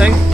in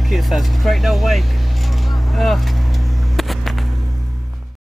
wake it says. Great no wake.